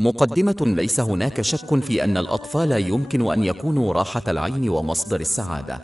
مقدمة ليس هناك شك في أن الأطفال يمكن أن يكونوا راحة العين ومصدر السعادة.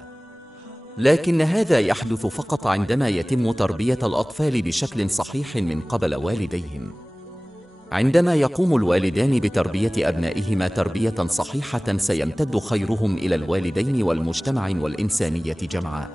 لكن هذا يحدث فقط عندما يتم تربية الأطفال بشكل صحيح من قبل والديهم. عندما يقوم الوالدان بتربية أبنائهما تربية صحيحة سيمتد خيرهم إلى الوالدين والمجتمع والإنسانية جمعاء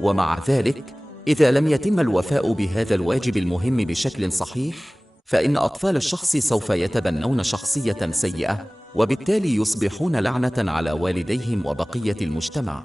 ومع ذلك إذا لم يتم الوفاء بهذا الواجب المهم بشكل صحيح فإن أطفال الشخص سوف يتبنون شخصية سيئة وبالتالي يصبحون لعنة على والديهم وبقية المجتمع.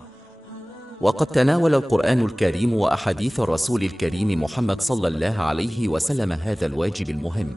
وقد تناول القرآن الكريم وأحاديث الرسول الكريم محمد صلى الله عليه وسلم هذا الواجب المهم.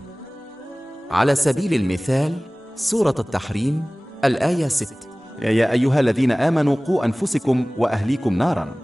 على سبيل المثال سورة التحريم الآية 6 يا أيها الذين آمنوا قوا أنفسكم وأهليكم نارا.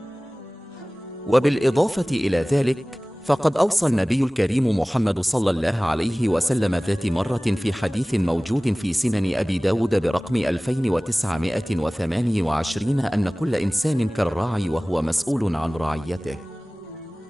وبالإضافة إلى ذلك فقد أوصى النبي الكريم محمد صلى الله عليه وسلم ذات مرة في حديث موجود في سنن أبي داود برقم 2928 أن كل إنسان كالراعي وهو مسؤول عن رعيته.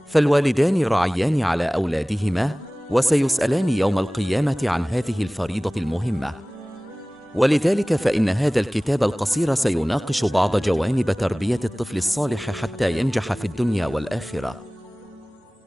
فالوالدان راعيان على أولادهما وسيسألان يوم القيامة عن هذه الفريضة المهمة. ولذلك فإن هذا الكتاب القصير سيناقش بعض جوانب تربية الطفل الصالح حتى ينجح في الدنيا والآخرة.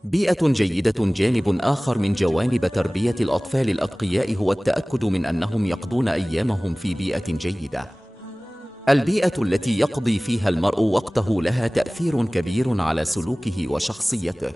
بيئة جيدة جانب آخر من جوانب تربية الأطفال الأتقياء هو التأكد من أنهم يقضون أيامهم في بيئة جيدة. البيئة التي يقضي فيها المرء وقته لها تأثير كبير على سلوكه وشخصيته.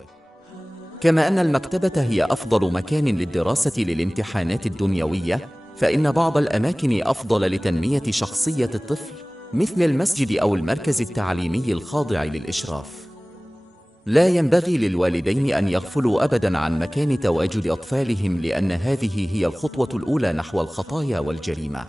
كما أن المكتبة هي أفضل مكان للدراسة للامتحانات الدنيوية، فإن بعض الأماكن أفضل لتنمية شخصية الطفل، مثل المسجد أو المركز التعليمي الخاضع للإشراف. لا ينبغي للوالدين أن يغفلوا أبدا عن مكان تواجد أطفالهم لأن هذه هي الخطوة الأولى نحو الخطايا والجريمة.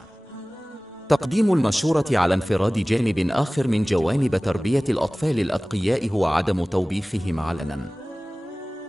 تقديم المشورة على انفراد جانب آخر من جوانب تربية الأطفال الأتقياء هو عدم توبيخهم علنا.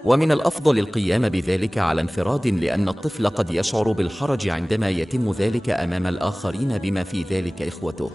ومن الأفضل القيام بذلك على انفراد لأن الطفل قد يشعر بالحرج عندما يتم ذلك أمام الآخرين بما في ذلك إخوته.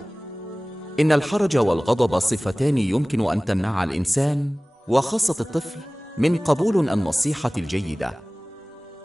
إن الحرج والغضب صفتان يمكن أن تمنع الإنسان وخاصة الطفل من قبول النصيحة الجيدة.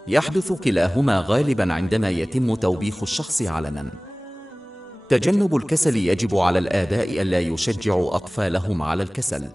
يحدث كلاهما غالبا عندما يتم توبيخ الشخص علنا. تجنب الكسل يجب على الآباء ألا يشجعوا أطفالهم على الكسل.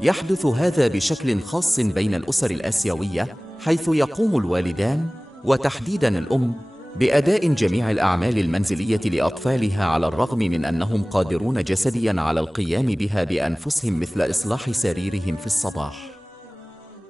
يحدث هذا بشكل خاص بين الأسر الآسيوية حيث يقوم الوالدان وتحديدا الأم بأداء جميع الأعمال المنزلية لأطفالها على الرغم من أنهم قادرون جسديا على القيام بها بأنفسهم مثل إصلاح سريرهم في الصباح.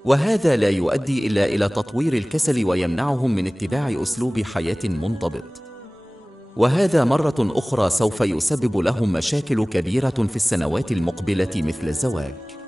وهذا لا يؤدي إلا إلى تطوير الكسل ويمنعهم من اتباع أسلوب حياة منضبط. وهذا مرة أخرى سوف يسبب لهم مشاكل كبيرة في السنوات المقبلة مثل الزواج.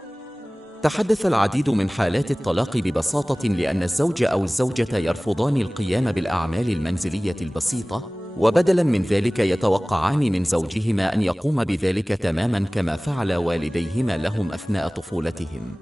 تحدث العديد من حالات الطلاق ببساطة لأن الزوج أو الزوجة يرفضان القيام بالأعمال المنزلية البسيطة، وبدلاً من ذلك يتوقعان من زوجهما أن يقوم بذلك تماماً كما فعل والديهما لهم أثناء طفولتهم.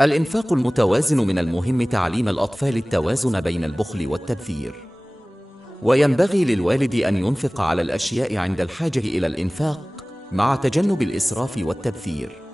الإنفاق المتوازن من المهم تعليم الأطفال التوازن بين البخل والتبذير. وينبغي للوالد أن ينفق على الأشياء عند الحاجة إلى الإنفاق، مع تجنب الإسراف والتبذير.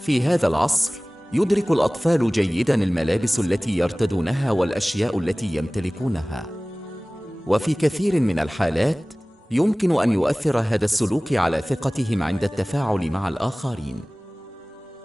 في هذا العصر يدرك الأطفال جيدا الملابس التي يرتدونها والأشياء التي يمتلكونها. وفي كثير من الحالات يمكن أن يؤثر هذا السلوك على ثقتهم عند التفاعل مع الآخرين.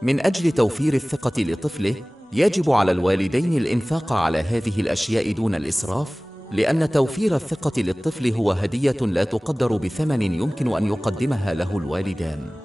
من أجل توفير الثقة لطفله، يجب على الوالدين الإنفاق على هذه الأشياء دون الإسراف، لأن توفير الثقة للطفل هو هدية لا تقدر بثمن يمكن أن يقدمها له الوالدان.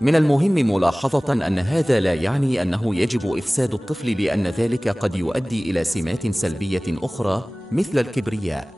من المهم ملاحظة أن هذا لا يعني أنه يجب إفساد الطفل لأن ذلك قد يؤدي إلى سمات سلبية أخرى مثل الكبرياء.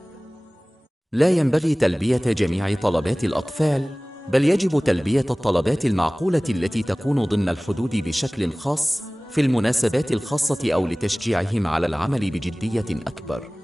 لا ينبغي تلبية جميع طلبات الأطفال، بل يجب تلبية الطلبات المعقولة التي تكون ضمن الحدود بشكل خاص في المناسبات الخاصة أو لتشجيعهم على العمل بجدية أكبر.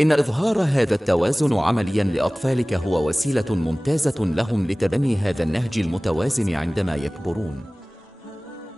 إن إظهار هذا التوازن عمليا لأطفالك هو وسيلة ممتازة لهم لتبني هذا النهج المتوازن عندما يكبرون.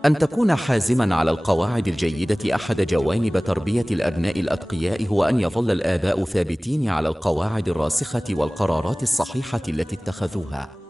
أن تكون حازما على القواعد الجيدة أحد جوانب تربية الأبناء الأتقياء هو أن يظل الآباء ثابتين على القواعد الراسخة والقرارات الصحيحة التي اتخذوها.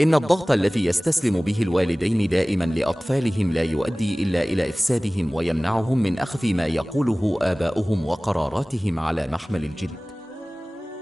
إن الضغط الذي يستسلم به الوالدين دائما لأطفالهم لا يؤدي إلا إلى إفسادهم ويمنعهم من أخذ ما يقوله آباؤهم وقراراتهم على محمل الجد.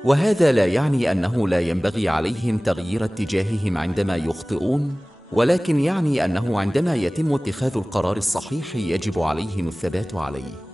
وهذا لا يعني أنه لا ينبغي عليهم تغيير اتجاههم عندما يخطئون، ولكن يعني أنه عندما يتم اتخاذ القرار الصحيح يجب عليهم الثبات عليه.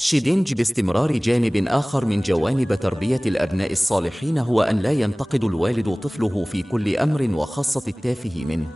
شيدينج باستمرار جانب آخر من جوانب تربية الأبناء الصالحين هو أن لا ينتقد الوالد طفله في كل أمر وخاصة التافه منه.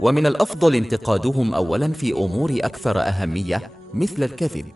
ومن الأفضل انتقادهم أولاً في أمور أكثر أهمية مثل الكذب.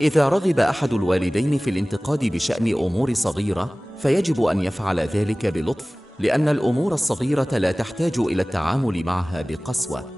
إذا رغب أحد الوالدين في الانتقاد بشأن أمور صغيرة، فيجب أن يفعل ذلك بلطف، لأن الأمور الصغيرة لا تحتاج إلى التعامل معها بقسوة.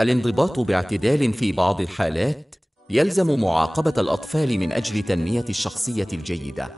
الانضباط باعتدال في بعض الحالات يلزم معاقبة الأطفال من أجل تنمية الشخصية الجيدة.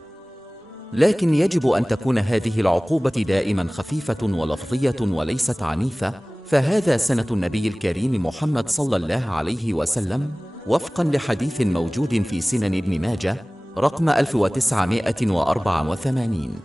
لكن يجب أن تكون هذه العقوبة دائما خفيفة ولفظية وليست عنيفة، فهذا سنة النبي الكريم محمد صلى الله عليه وسلم، وفقا لحديث موجود في سنن ابن ماجه رقم 1984.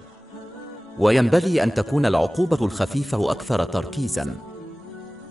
وينبغي أن تكون العقوبة الخفيفة أكثر تركيزا.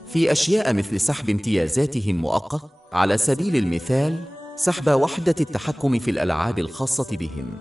في أشياء مثل سحب امتيازاتهم مؤقت على سبيل المثال سحب وحدة التحكم في الألعاب الخاصة بهم.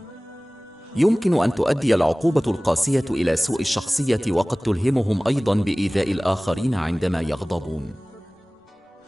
يمكن أن تؤدي العقوبة القاسية إلى سوء الشخصية وقد تلهمهم أيضا بإيذاء الآخرين عندما يغضبون.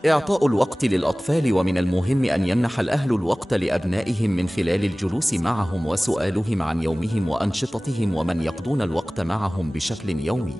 إعطاء الوقت للأطفال ومن المهم أن يمنح الأهل الوقت لأبنائهم من خلال الجلوس معهم وسؤالهم عن يومهم وأنشطتهم ومن يقضون الوقت معهم بشكل يومي.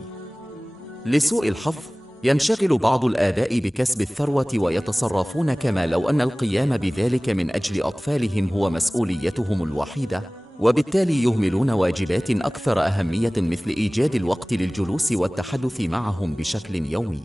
لسوء الحظ ينشغل بعض الآباء بكسب الثروة ويتصرفون كما لو أن القيام بذلك من أجل أطفالهم هو مسؤوليتهم الوحيدة، وبالتالي يهملون واجبات أكثر أهمية مثل إيجاد الوقت للجلوس والتحدث معهم بشكل يومي.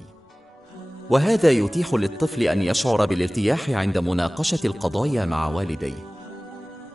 وهذا يتيح للطفل أن يشعر بالارتياح عند مناقشة القضايا مع والديه.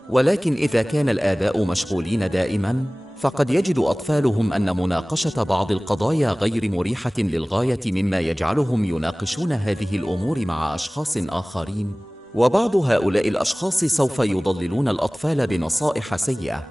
ولكن إذا كان الآباء مشغولين دائماً، فقد يجد أطفالهم أن مناقشة بعض القضايا غير مريحة للغاية مما يجعلهم يناقشون هذه الأمور مع أشخاص آخرين، وبعض هؤلاء الأشخاص سوف يضللون الأطفال بنصائح سيئة.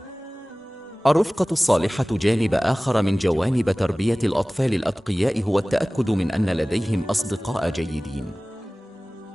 الرفقة الصالحة جانب آخر من جوانب تربية الأطفال الأتقياء هو التأكد من أن لديهم أصدقاء جيدين.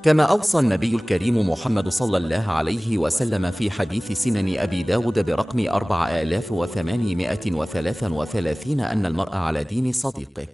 كما أوصى النبي الكريم محمد صلى الله عليه وسلم في حديث سنن أبي داود برقم 4833 أن المرء على دين صديقه.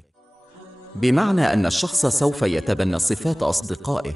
بمعنى أن الشخص سوف يتبنى صفات أصدقائه.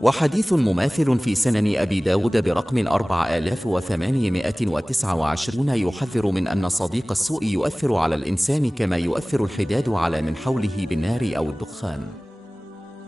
وحديث مماثل في سنن أبي داود برقم 4829 يحذر من أن صديق السوء يؤثر على الإنسان كما يؤثر الحداد على من حوله بالنار أو الدخان.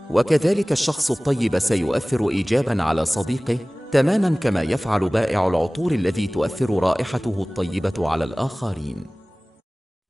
وكذلك الشخص الطيب سيؤثر ايجابا على صديقه تماما كما يفعل بائع العطور الذي تؤثر رائحته الطيبة على الآخرين.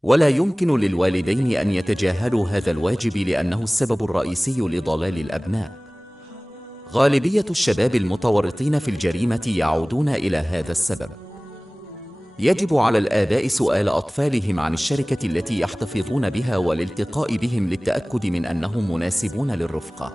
ولا يمكن للوالدين أن يتجاهلوا هذا الواجب لأنه السبب الرئيسي لضلال الأبناء. غالبية الشباب المتورطين في الجريمة يعودون إلى هذا السبب. يجب على الآباء سؤال أطفالهم عن الشركة التي يحتفظون بها والالتقاء بهم للتأكد من أنهم مناسبون للرفقة.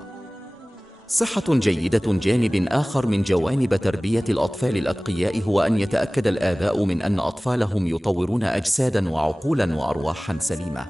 صحة جيدة جانب آخر من جوانب تربية الأطفال الأتقياء هو أن يتأكد الآباء من أن أطفالهم يطورون أجسادا وعقولا وأرواحا سليمة.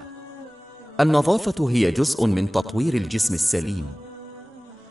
النظافة هي جزء من تطوير الجسم السليم.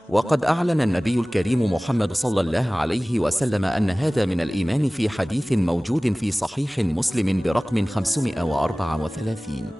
وقد أعلن النبي الكريم محمد صلى الله عليه وسلم أن هذا من الإيمان في حديث موجود في صحيح مسلم برقم 534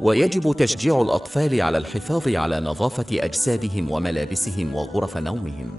ويجب تشجيع الأطفال على الحفاظ على نظافة أجسادهم وملابسهم وغرف نومهم.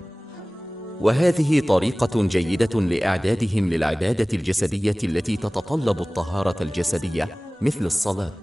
وهذه طريقة جيدة لإعدادهم للعبادة الجسدية التي تتطلب الطهارة الجسدية مثل الصلاة.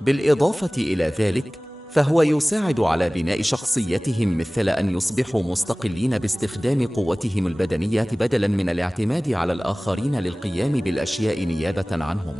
بالإضافة إلى ذلك فهو يساعد على بناء شخصيتهم مثل أن يصبحوا مستقلين باستخدام قوتهم البدنية بدلاً من الاعتماد على الآخرين للقيام بالأشياء نيابة عنهم.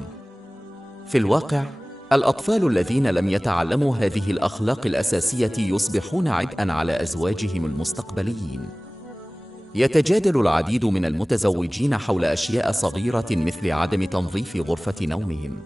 في الواقع، الأطفال الذين لم يتعلموا هذه الأخلاق الأساسية يصبحون عبئاً على أزواجهم المستقبليين. يتجادل العديد من المتزوجين حول أشياء صغيرة مثل عدم تنظيف غرفة نومهم.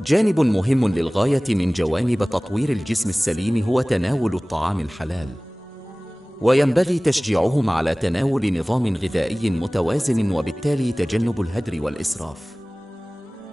جانب مهم للغاية من جوانب تطوير الجسم السليم هو تناول الطعام الحلال. وينبغي تشجيعهم على تناول نظام غذائي متوازن وبالتالي تجنب الهدر والإسراف.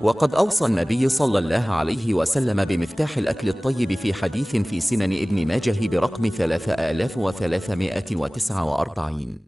وقد أوصى النبي صلى الله عليه وسلم بمفتاح الأكل الطيب في حديث في سنن ابن ماجه برقم 3349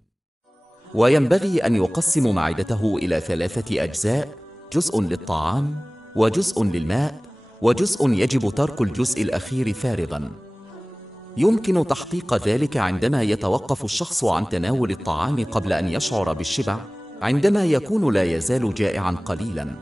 وينبغي أن يقسم معدته إلى ثلاثة أجزاء جزء للطعام وجزء للماء وجزء يجب ترك الجزء الأخير فارغاً. يمكن تحقيق ذلك عندما يتوقف الشخص عن تناول الطعام قبل أن يشعر بالشبع عندما يكون لا يزال جائعا قليلا.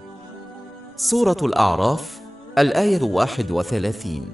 سورة الأعراف الآية 31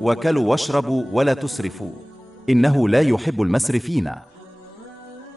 وكلوا واشربوا ولا تسرفوا إنه لا يحب المسرفين.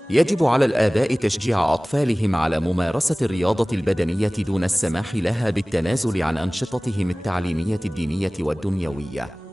يجب على الآباء تشجيع أطفالهم على ممارسة الرياضة البدنية دون السماح لها بالتنازل عن أنشطتهم التعليمية الدينية والدنيوية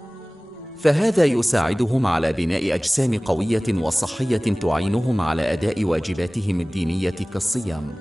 فهذا يساعدهم على بناء أجسام قوية وصحية تعينهم على أداء واجباتهم الدينية كالصيام.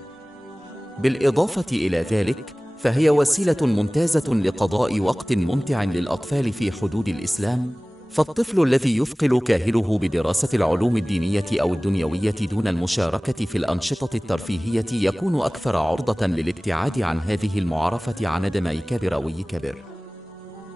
بالإضافة إلى ذلك، فهي وسيلة ممتازة لقضاء وقت ممتع للأطفال في حدود الإسلام، فالطفل الذي يثقل كاهله بدراسة العلوم الدينية أو الدنيوية دون المشاركة في الأنشطة الترفيهية يكون أكثر عرضة للابتعاد عن هذه المعرفة عندما يكبر ويكبر.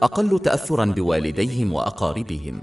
أقل تأثرا بوالديهم وأقاربهم.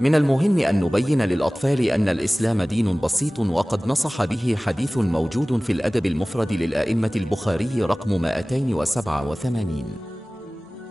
من المهم أن نبين للأطفال أن الإسلام دين بسيط وقد نصح به حديث موجود في الأدب المفرد للأئمة البخاري رقم 287.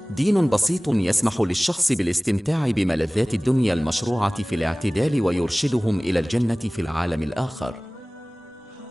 دين بسيط يسمح للشخص بالاستمتاع بملذات الدنيا المشروعة في الاعتدال ويرشدهم إلى الجنة في العالم الآخر.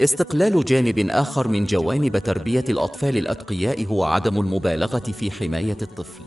استقلال جانب آخر من جوانب تربية الأطفال الأتقياء هو عدم المبالغة في حماية الطفل.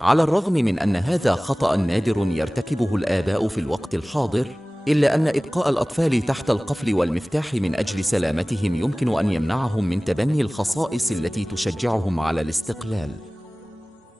على الرغم من أن هذا خطأ نادر يرتكبه الآباء في الوقت الحاضر، إلا أن إبقاء الأطفال تحت القفل والمفتاح من أجل سلامتهم يمكن أن يمنعهم من تبني الخصائص التي تشجعهم على الاستقلال.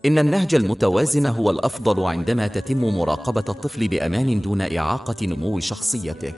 إن النهج المتوازن هو الأفضل عندما تتم مراقبة الطفل بأمان دون إعاقة نمو شخصيته.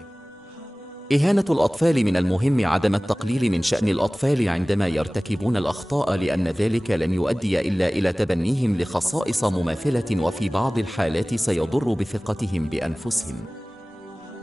إهانة الأطفال من المهم عدم التقليل من شأن الأطفال عندما يرتكبون الأخطاء لأن ذلك لن يؤدي إلا إلى تبنيهم لخصائص مماثلة وفي بعض الحالات سيضر بثقتهم بأنفسهم.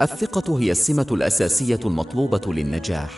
الثقة هي السمة الأساسية المطلوبة للنجاح.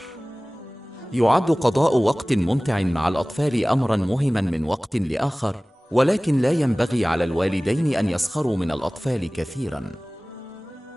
يعد قضاء وقت ممتع مع الأطفال أمرا مهما من وقت لآخر، ولكن لا ينبغي على الوالدين أن يسخروا من الأطفال كثيرا.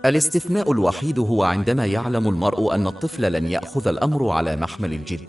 الاستثناء الوحيد هو عندما يعلم المرء أن الطفل لن يأخذ الأمر على محمل الجد.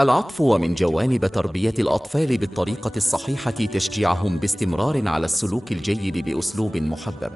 العطف ومن جوانب تربية الأطفال بالطريقة الصحيحة تشجيعهم باستمرار على السلوك الجيد بأسلوب محبب.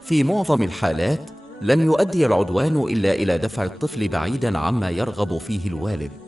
في معظم الحالات، لن يؤدي العدوان إلا إلى دفع الطفل بعيدًا عما يرغب فيه الوالد.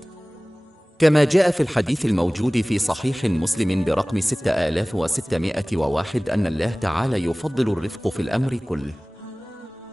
كما جاء في الحديث الموجود في صحيح مسلم برقم 6601 أن الله تعالى يفضل الرفق في الأمر كله.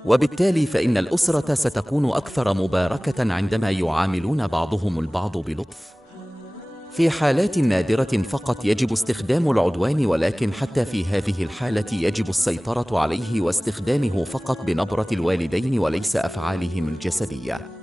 وبالتالي فإن الأسرة ستكون أكثر مباركة عندما يعاملون بعضهم البعض بلطف. في حالات نادرة فقط يجب استخدام العدوان ولكن حتى في هذه الحالة يجب السيطرة عليه واستخدامه فقط بنبرة الوالدين وليس أفعالهم الجسدية.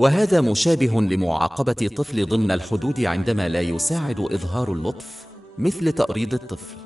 وهذا مشابه لمعاقبة الطفل ضمن الحدود عندما لا يساعد إظهار اللطف مثل تأريض الطفل.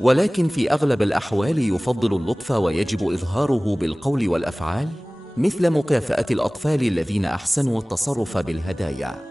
ولكن في أغلب الأحوال يفضل اللطف ويجب إظهاره بالقول والأفعال مثل مكافأة الأطفال الذين أحسنوا التصرف بالهدايا.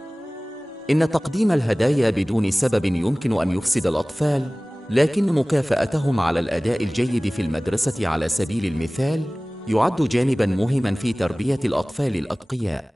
إن تقديم الهدايا بدون سبب يمكن أن يفسد الأطفال، لكن مكافأتهم على الأداء الجيد في المدرسة على سبيل المثال يعد جانبا مهما في تربية الأطفال الأتقياء.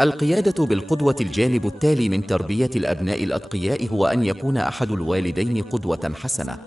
القيادة بالقدوة الجانب التالي من تربية الأبناء الأتقياء هو أن يكون أحد الوالدين قدوة حسنة.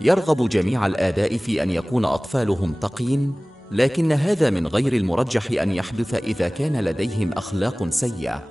يرغب جميع الآباء في أن يكون أطفالهم تقين، لكن هذا من غير المرجح أن يحدث إذا كان لديهم أخلاق سيئة.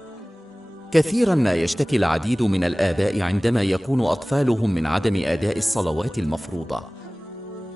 كثيرا ما يشتكي العديد من الآباء عندما يكون أطفالهم من عدم أداء الصلوات المفروضة.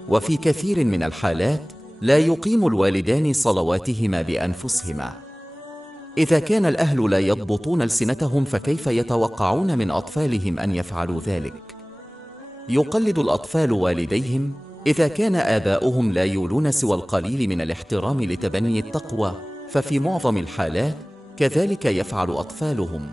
وفي كثير من الحالات لا يقيم الوالدان صلواتهما بأنفسهما. إذا كان الأهل لا يضبطون ألسنتهم فكيف يتوقعون من أطفالهم أن يفعلوا ذلك؟ يقلد الأطفال والديهم إذا كان آباؤهم لا يولون سوى القليل من الاحترام لتبني التقوى ففي معظم الحالات كذلك يفعل أطفالهم.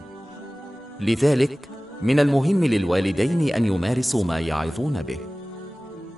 لذلك من المهم للوالدين أن يمارسوا ما يعظون به.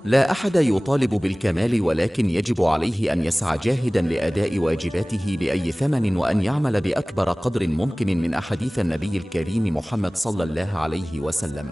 لا أحد يطالب بالكمال ولكن يجب عليه أن يسعى جاهدا لأداء واجباته بأي ثمن وأن يعمل بأكبر قدر ممكن من أحاديث النبي الكريم محمد صلى الله عليه وسلم.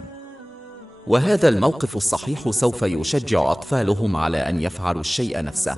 وهذا الموقف الصحيح سوف يشجع أطفالهم على أن يفعلوا الشيء نفسه.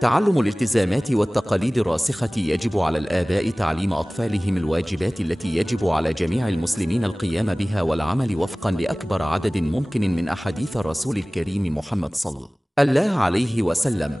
تعلم الالتزامات والتقاليد الراسخة يجب على الآباء تعليم أطفالهم الواجبات التي يجب على جميع المسلمين القيام بها والعمل وفقا لأكبر عدد ممكن من أحاديث الرسول الكريم محمد صلى الله عليه وسلم.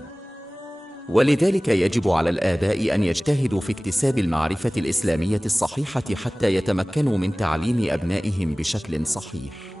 ولذلك يجب على الآباء أن يجتهدوا في اكتساب المعرفة الإسلامية الصحيحة حتى يتمكنوا من تعليم أبنائهم بشكل صحيح.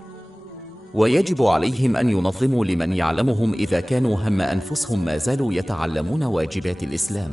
ويجب عليهم أن ينظموا لمن يعلمهم إذا كانوا هم أنفسهم ما زالوا يتعلمون واجبات الإسلام.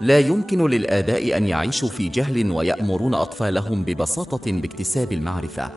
لا يمكن للآباء أن يعيشوا في جهل ويأمرون أطفالهم ببساطة باكتساب المعرفة.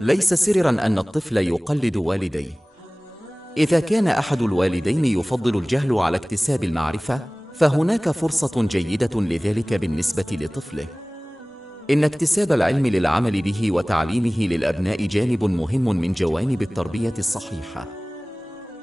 ليس سرا أن الطفل يقلد والديه. إذا كان أحد الوالدين يفضل الجهل على اكتساب المعرفة فهناك فرصة جيدة لذلك بالنسبة لطفله. إن اكتساب العلم للعمل به وتعليمه للأبناء جانب مهم من جوانب التربية الصحيحة.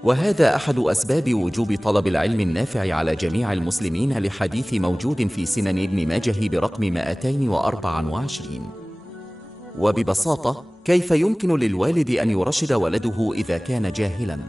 وهذا أحد أسباب وجوب طلب العلم النافع على جميع المسلمين لحديث موجود في سنن ابن ماجه برقم 224. وببساطة، كيف يمكن للوالد أن يرشد ولده إذا كان جاهلاً؟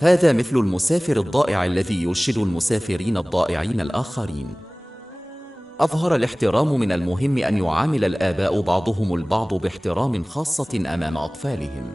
هذا مثل المسافر الضائع الذي يرشد المسافرين الضائعين الآخرين. أظهر الاحترام من المهم أن يعامل الآباء بعضهم البعض باحترام خاصة أمام أطفالهم.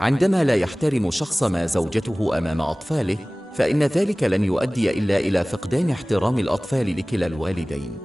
عندما لا يحترم شخص ما زوجته أمام أطفاله، فإن ذلك لن يؤدي إلا إلى فقدان احترام الأطفال لكلا الوالدين.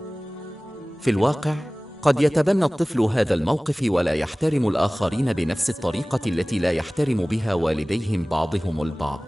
في الواقع، قد يتبنى الطفل هذا الموقف ولا يحترم الآخرين بنفس الطريقة التي لا يحترم بها والديهم بعضهم البعض.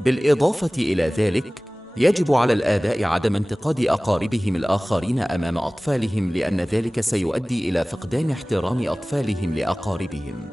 بالإضافة إلى ذلك، يجب على الآباء عدم انتقاد أقاربهم الآخرين أمام أطفالهم لأن ذلك سيؤدي إلى فقدان احترام أطفالهم لأقاربهم.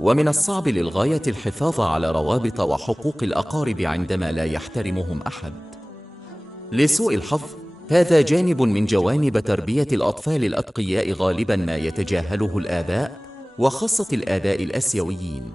ومن الصعب للغاية الحفاظ على روابط وحقوق الأقارب عندما لا يحترمهم أحد. لسوء الحظ، هذا جانب من جوانب تربية الأطفال الأتقياء غالبا ما يتجاهله الآباء، وخاصة الآباء الآسيويين.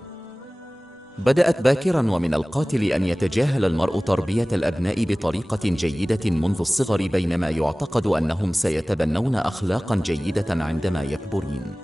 بدأت باكرا ومن القاتل أن يتجاهل المرء تربية الأبناء بطريقة جيدة منذ الصغر بينما يعتقد أنهم سيتبنون أخلاقا جيدة عندما يكبرين.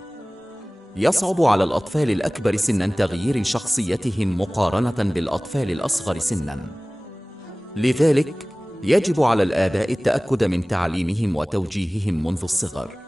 يصعب على الأطفال الأكبر سنا تغيير شخصيتهم مقارنة بالأطفال الأصغر سنا. لذلك يجب على الآباء التأكد من تعليمهم وتوجيههم منذ الصغر.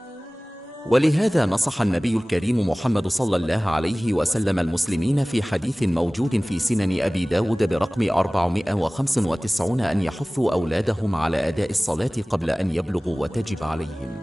ولهذا نصح النبي الكريم محمد صلى الله عليه وسلم المسلمين في حديث موجود في سنن أبي داود برقم 495 أن يحثوا أولادهم على أداء الصلاة قبل أن يبلغوا وتجب عليهم.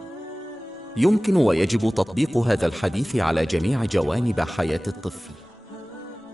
يمكن ويجب تطبيق هذا الحديث على جميع جوانب حياة الطفل.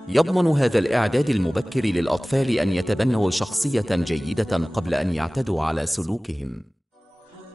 يضمن هذا الإعداد المبكر للأطفال أن يتبنوا شخصية جيدة قبل أن يعتدوا على سلوكهم.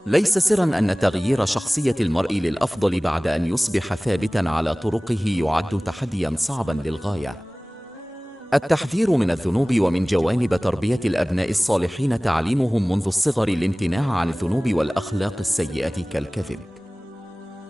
ليس سرا أن تغيير شخصية المرء للأفضل بعد أن يصبح ثابتا على طرقه يعد تحديا صعبا للغاية. التحذير من الذنوب ومن جوانب تربية الأبناء الصالحين تعليمهم منذ الصغر الامتناع عن الذنوب والأخلاق السيئة كالكذب.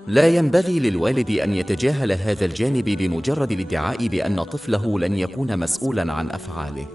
لا ينبغي للوالد أن يتجاهل هذا الجانب بمجرد الادعاء بأن طفله لن يكون مسؤولا عن أفعاله.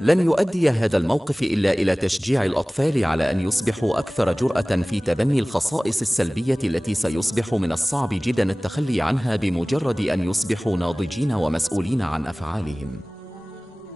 لن يؤدي هذا الموقف إلا إلى تشجيع الأطفال على أن يصبحوا أكثر جرأة في تبني الخصائص السلبية التي سيصبح من الصعب جدا التخلي عنها بمجرد أن يصبحوا ناضجين ومسؤولين عن أفعالهم.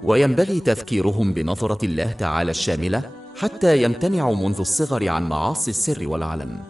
وينبغي تذكيرهم بنظرة الله تعالى الشاملة حتى يمتنعوا منذ الصغر عن معاصي السر والعلن.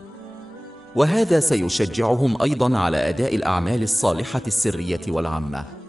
وهذا سيشجعهم أيضا على أداء الأعمال الصالحة السرية والعامة.